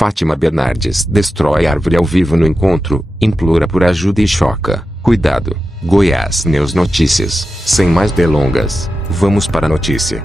Fátima Bernardes destrói árvore ao vivo no encontro, implora por ajuda e choca. Cuidado. Goiás News Notícias. Sem mais delongas, vamos para a notícia.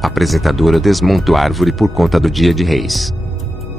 apresentadora desmontou árvore por conta do Dia de Reis.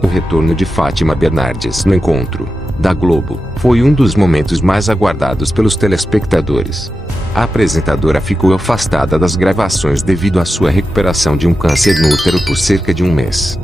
O retorno de Fátima Bernardes no encontro, da Globo, foi um dos momentos mais aguardados pelos telespectadores. A apresentadora ficou afastada das gravações devido à sua recuperação de um câncer no útero por cerca de um mês.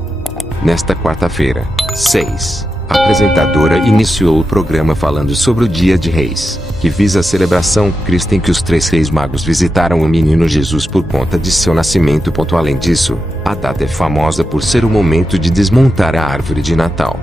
Nesta quarta-feira, 6, a apresentadora iniciou o programa falando sobre o Dia de Reis, que visa a celebração cristã em que os três reis magos visitaram o menino Jesus por conta de seu nascimento. Além disso, a data é famosa por ser o momento de desmontar a árvore de Natal.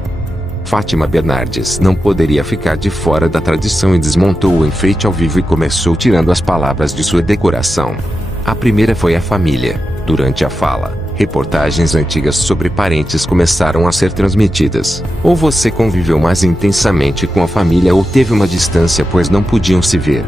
Fátima Bernardes não poderia ficar de fora da tradição e desmontou o enfeite ao vivo e começou tirando as palavras de sua decoração. A primeira foi a família. Durante a fala, reportagens antigas sobre parentes começaram a ser transmitidas. Ou você conviveu mais intensamente com a família ou teve uma distância pois não podiam se ver.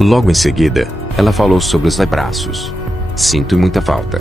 Logo em seguida, ela falou sobre os abraços. Sinto muita falta.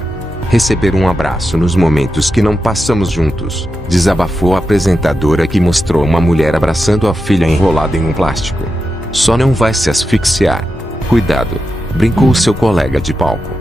Receber um abraço nos momentos que não passamos juntos, desabafou a apresentadora que mostrou uma mulher abraçando a filha enrolada em um plástico. Só não vai se asfixiar. Cuidado, brincou seu colega de palco.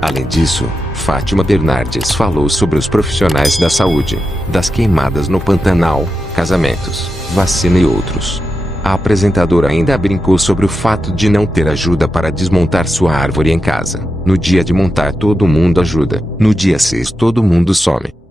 Além disso, Fátima Bernardes falou sobre os profissionais da saúde, das queimadas no Pantanal, casamentos, vacina e outros. A apresentadora ainda brincou sobre o fato de não ter ajuda para desmontar sua árvore em casa. No dia de montar todo mundo ajuda, no dia 6 todo mundo some.